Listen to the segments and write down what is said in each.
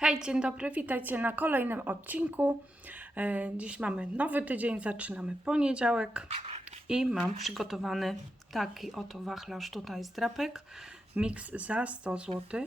Hej, dzień dobry, witajcie na kolejnym odcinku. E, Dziś mamy nowy tydzień, zaczynamy poniedziałek i mam przygotowany taki oto wachlarz tutaj z drapek. Mix za 100 zł.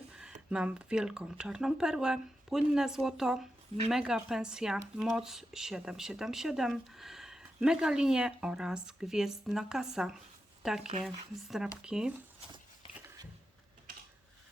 Mam wielką czarną perłę, płynne złoto, mega pensja, moc 777, mega linie oraz gwiezdna kasa. Takie zdrapki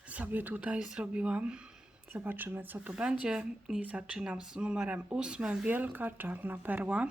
sobie tutaj zrobiłam. Zobaczymy, co to będzie. I zaczynam z numerem 8. Wielka czarna perła.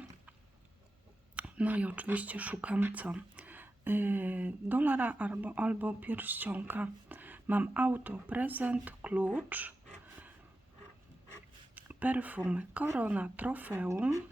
No i oczywiście szukam co? Yy, dolara albo, albo pierścionka. Mam auto, prezent, klucz, perfumy, korona, trofeum,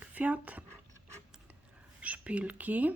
kwiat, szpilki.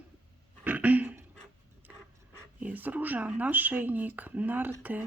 Jest róża, naszyjnik, narty,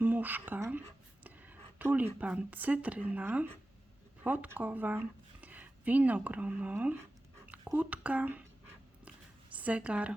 muszka, tulipan, cytryna, wodkowa, winogrono, kłódka, zegar,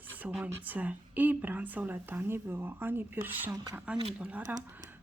słońce i bransoleta. Nie było ani pierścionka, ani dolara.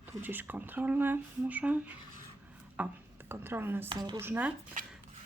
Tu gdzieś kontrolne może. O, kontrolne są różne.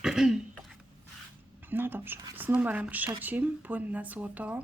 No dobrze, z numerem trzecim, płynne złoto.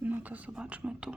No to zobaczmy tu.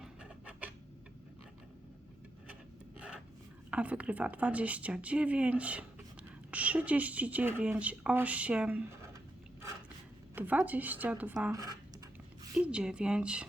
A wygrywa 29, 39, 8, 22 i 9.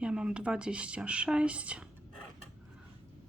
Ja mam 26.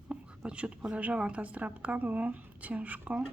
O, chyba ciut poleżała ta zdrabka, było ciężko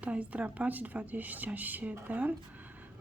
tutaj zdrapać. 27,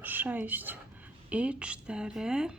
6 i 4,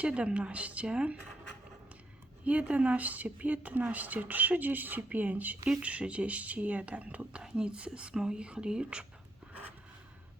17, 11, 15, 35 i 31. Tutaj nic z moich liczb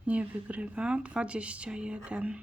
nie wygrywa. 21,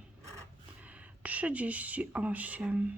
38,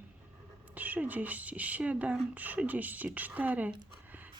37, 34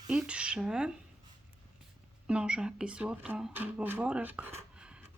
i 3. Może jakieś złoto albo worek.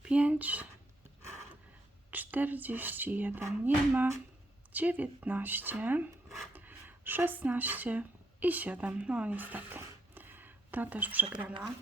5, 41 nie ma, 19, 16 i 7. No niestety, ta też przegrana.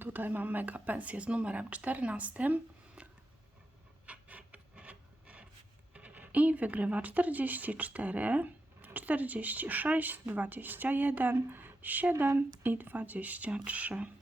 Tutaj mam mega pensję z numerem 14 i wygrywa 44, 46, 21, 7 i 23.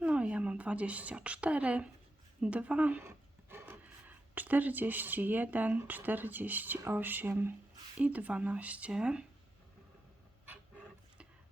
No ja mam 24, 2, 41, 48 i 12,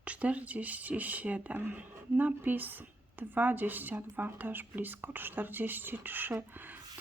47. Napis 22 też blisko, 43,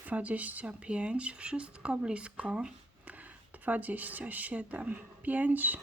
25, wszystko blisko, 27, 5,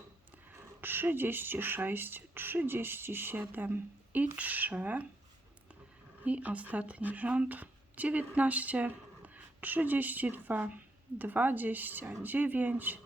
36, 37 i 3. I ostatni rząd 19, 32, 29,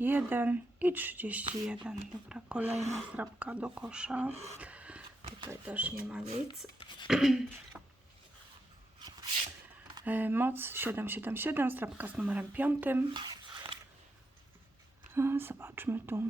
1 i 31. Dobra, kolejna zdrabka do kosza. Tutaj też nie ma nic. E, Moc 777, zdrabka z numerem 5. A, Zobaczmy tu.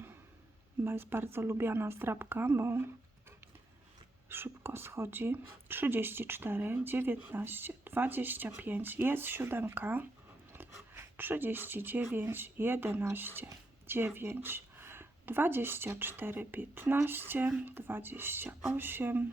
Chyba jest bardzo lubiana zdrabka, bo szybko schodzi. 34, 19, 25, jest siódemka. 39, 11, 9, 24, 15, 28,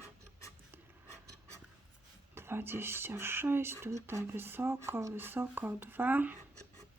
26, tutaj wysoko, wysoko, 2,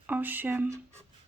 8,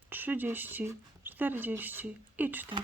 30, 40 i 4.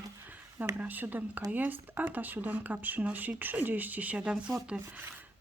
Dobra, siódemka jest, a ta siódemka przynosi 37 zł.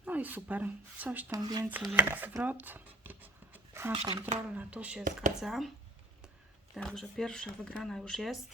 No i super. Coś tam więcej jak zwrot. A kontrolna tu się zgadza. Także pierwsza wygrana już jest.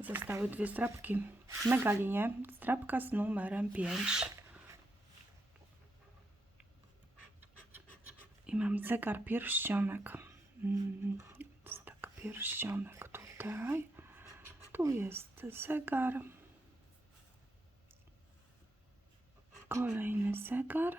Zostały dwie zdrabki. Mega linie. Zdrabka z numerem 5. I mam zegar pierścionek. Mm, Jest tak pierścionek tutaj. Tu jest zegar. Kolejny zegar.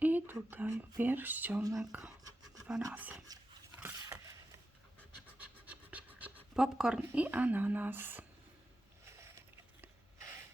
I tutaj pierścionek dwa razy. Popcorn i ananas.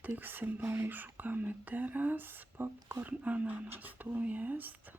Tych symboli szukamy teraz. Popcorn, ananas tu jest.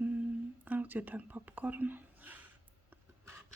Mm, A gdzie ten popcorn?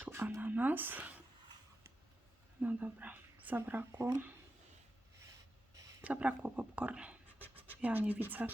Tu ananas. No dobra, zabrakło. Zabrakło popcornu. Ja nie widzę.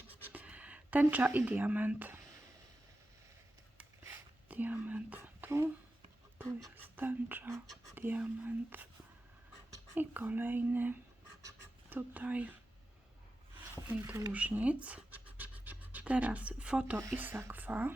Tęcza i diament. Diament tu. Tu jest tęcza, diament. I kolejny. Tutaj. I tu już nic. Teraz foto i sakwa.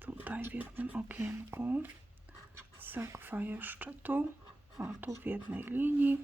Tutaj w jednym okienku. Sakwa jeszcze tu. O, tu w jednej linii.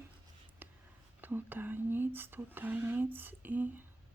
Tutaj nic, tutaj nic i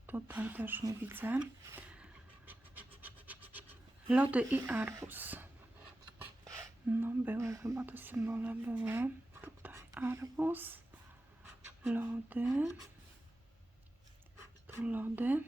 tutaj też nie widzę. Lody i arbuz. No, były chyba te symbole, były. Tutaj arbuz, lody, tu lody,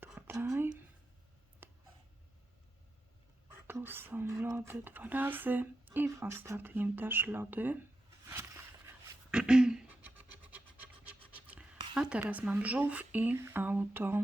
tutaj. Tu są lody dwa razy i w ostatnim też lody. A teraz mam żółw i auto.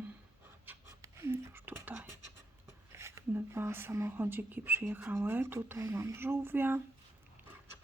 Już tutaj dwa samochodziki przyjechały. Tutaj mam żółwia.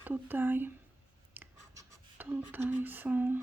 Tutaj. Tutaj są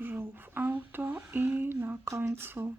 żółw auto i na końcu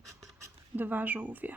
dwa żółwie.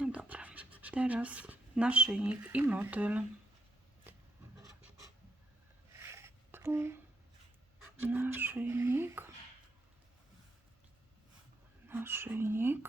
No dobra. Teraz naszyjnik i motyl. Tu naszyjnik, naszyjnik,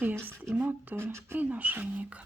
jest i motyl i naszyjnik.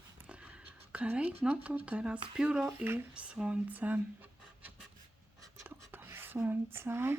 Ok, no to teraz pióro i słońce. Tutaj słońce.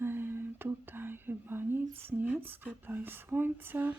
Yy, Tutaj chyba nic, nic. Tutaj słońce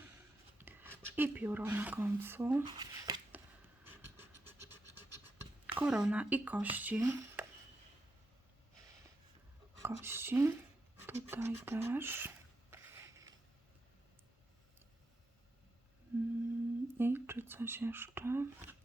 i pióro na końcu. Korona i kości kości. Tutaj też. Mm, I czy coś jeszcze?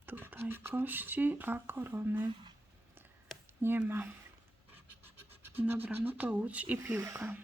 Tutaj kości, a korony nie ma. Dobra, no to łódź i piłka.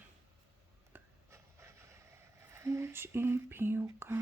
Łódź i piłka.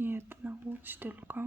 Jedna łódź tylko.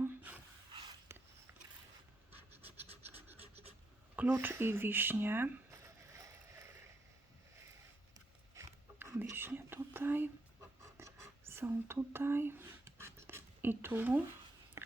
klucz i wiśnie. Wiśnie tutaj. Są tutaj. I tu.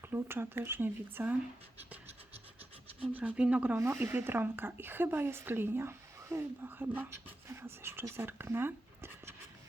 Klucza też nie widzę. Dobra, winogrono i biedronka. I chyba jest linia. Chyba, chyba. Zaraz jeszcze zerknę.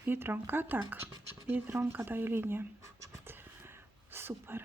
Biedronka, tak. Biedronka daje linię. Super.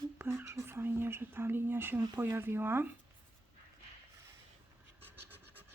Super, że fajnie, że ta linia się pojawiła.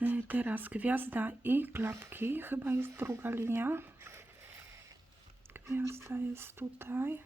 Y, Teraz gwiazda i klapki. Chyba jest druga linia. Gwiazda jest tutaj.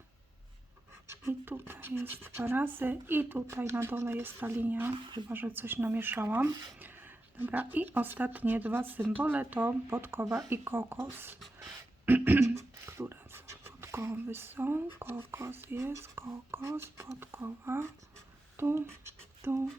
I tutaj jest dwa razy. I tutaj na dole jest ta linia. Chyba, że coś namieszałam. Dobra, i ostatnie dwa symbole to podkowa i kokos. Które? Podkowy są. Kokos jest. Kokos, podkowa. Tu, tu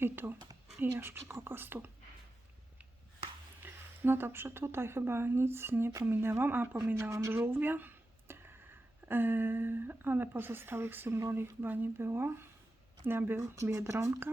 i tu. I jeszcze kokos tu. No dobrze, tutaj chyba nic nie pominęłam, a pominęłam żółwia, yy, ale pozostałych symboli chyba nie było. Ja był biedronka.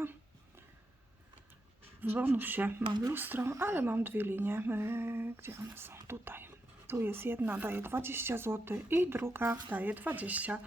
W bonusie mam lustro, ale mam dwie linie. Yy, gdzie one są? Tutaj. Tu jest jedna, daje 20 zł i druga daje 20,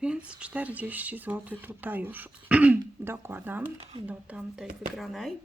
więc 40 zł tutaj już dokładam do tamtej wygranej.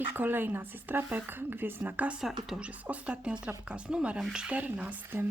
I kolejna ze zdrapek, gwiezdna kasa i to już jest ostatnia zdrapka z numerem 14.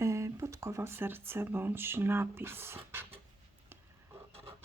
Yy, Podkowa serce bądź napis.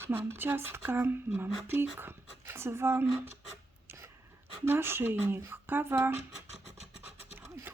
Mam ciastka, mam pik, dzwon, naszyjnik, kawa,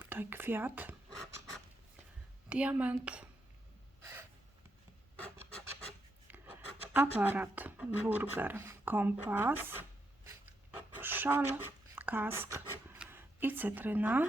tutaj kwiat, diament, aparat, burger, kompas, szal, kask i cytryna.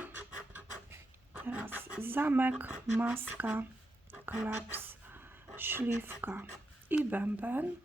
Teraz zamek, maska, klaps, śliwka i bęben.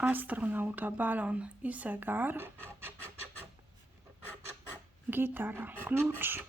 Astronauta, balon i zegar. Gitara, klucz,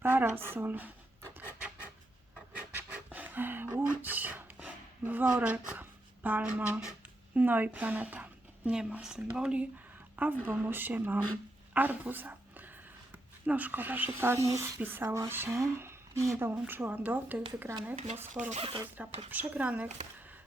parasol, łódź, worek, palma, no i planeta. Nie ma symboli, a w bonusie mam arbuza. No szkoda, że ta nie spisała się, nie dołączyła do tych wygranych, bo sporo tutaj zdrapek przegranych.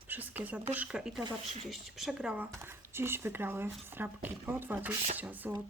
Wszystkie zadyszkę i ta za 30 przegrała. Dziś wygrały zdrapki po 20 zł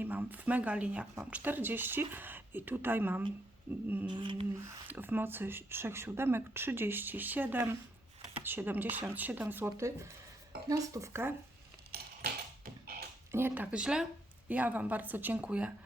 i mam w megaliniach mam 40 i tutaj mam mm, w mocy 3 siódemek 37 77 zł na stówkę. Nie tak źle. Ja Wam bardzo dziękuję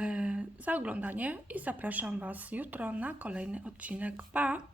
y, za oglądanie i zapraszam Was jutro na kolejny odcinek. Pa!